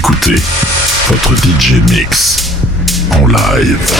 écoutez votre DJ Mix en live.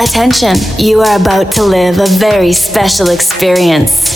Attention, you are about to live a very special experience.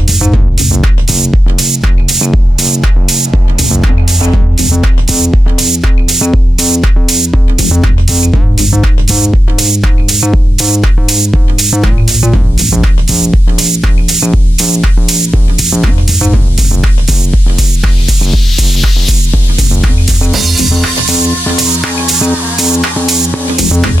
Música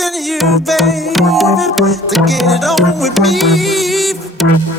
begging you, baby, to get it on with me.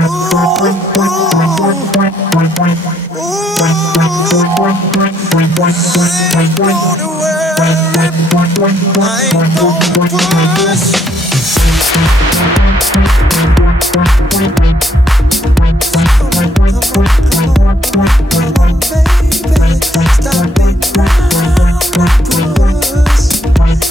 Ooh, ooh, ooh.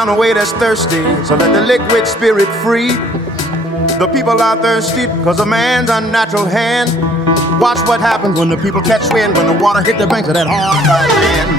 Down the way that's thirsty, so let the liquid spirit free. The people are thirsty because of man's unnatural hand. Watch what happens when the people catch wind, when the water hit the banks of that hard land.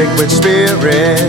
Liquid spirit,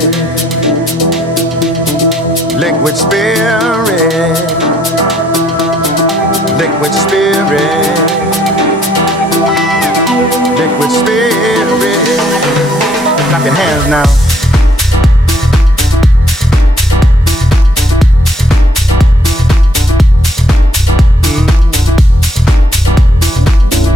liquid spirit, liquid spirit, liquid spirit. Clap your hands now.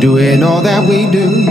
Doing all that we do.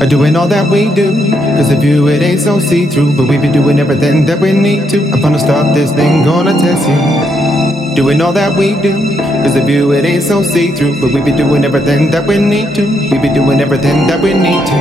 Uh, doing all that we do. Cause if you, it ain't so see through. But we be doing everything that we need to. I'm gonna start this thing, gonna test you. Doing all that we do. Cause if you, it ain't so see through. But we be doing everything that we need to. We be doing everything that we need to.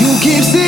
You keep saying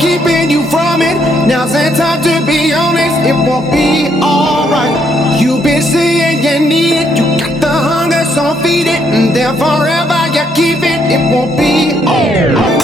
keeping you from it. Now's the time to be honest. It won't be alright. You've been saying you need it. You got the hunger, so feed it. And there forever you keep it. It won't be alright.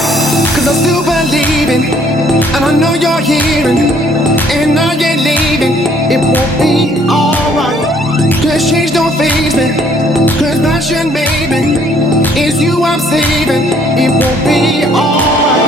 Cause I still believe and I know you're hearing, and now you're leaving. It won't be alright. Cause change don't phase me. Cause passion, baby, is you I'm saving. It won't be alright.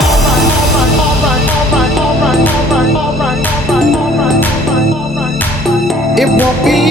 It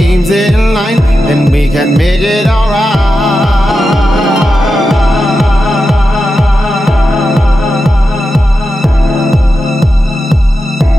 names in line, then we can make it alright.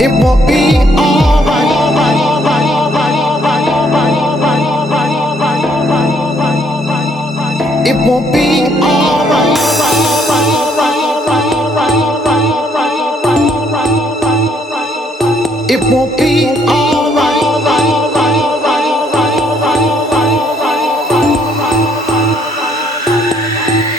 It won't be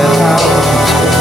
set out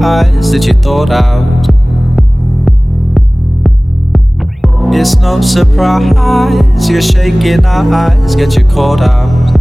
lies that you thought out. It's no surprise you're shaking our eyes get you caught out.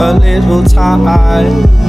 A little time,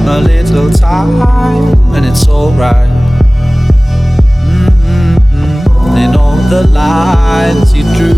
a little time, and it's alright. Mm-mm-mm. In all the lines you drew,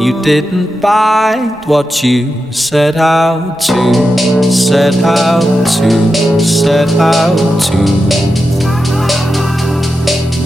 you didn't bite what you set out to, set out to, set out to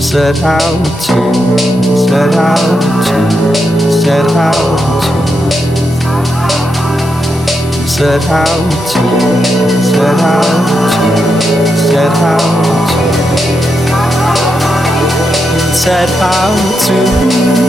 set out to, set out to, set out to, set out to, set out to, set out to. Set out to,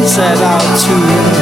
set out to,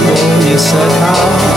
oh, you set out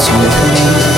to.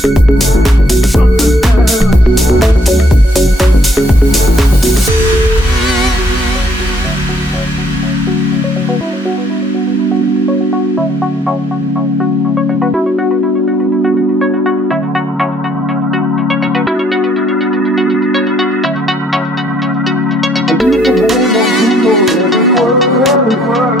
world.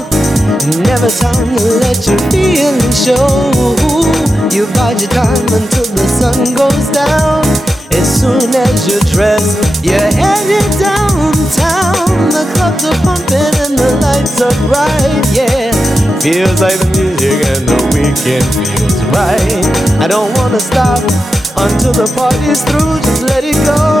Until the party's through. Just let it go,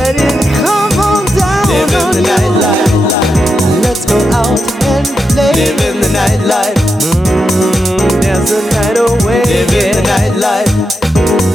let it come on down. Live in the nightlife. Let's go out and play. Live in the nightlife. Mm, there's a night away. Live in the nightlife.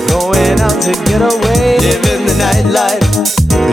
Going out to get away. Live in the nightlife.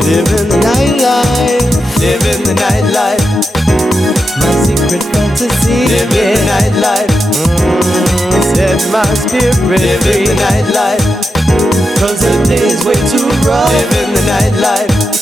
Live in the nightlife. Live in the nightlife My secret fantasy. Live in the nightlife. Mm, set my spirit Live free. in the nightlife. Cause the day's way too rough. Live in the nightlife.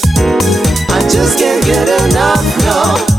I just can't get enough, no.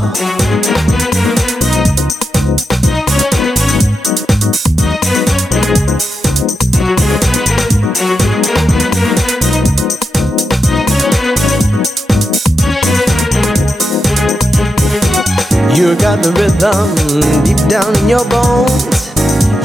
You got the rhythm deep down in your bones.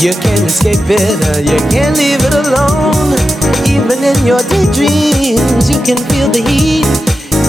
You can't escape it, uh, you can't leave it alone. Even in your daydreams, you can feel the heat.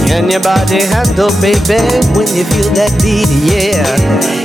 Can your body handle, baby, when you feel that beat? Yeah,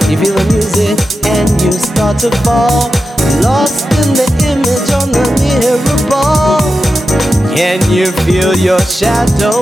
you feel the music and you start to fall, lost in the image on the mirror ball. Can you feel your shadow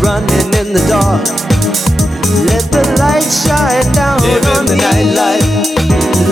running in the dark? Let the light shine down Live in on the me. nightlife.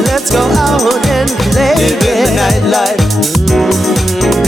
Let's go out and play. Live in the nightlife.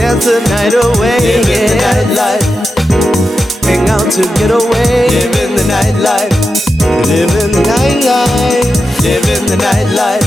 There's a night away. Live in the nightlife. Hang out to get away. Live in the nightlife. Live in the nightlife. Live in the nightlife.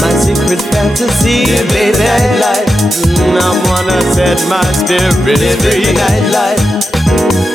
My secret fantasy, Live in baby. the nightlife. Mm, I wanna set my spirit Live free. in the nightlife.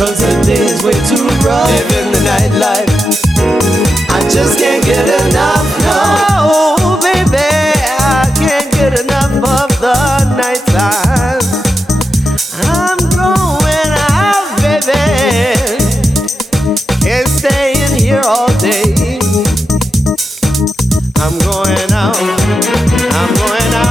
Cause the day's way too rough. Live in the nightlife. I just can't get enough. No, baby, I can't get enough of the night time.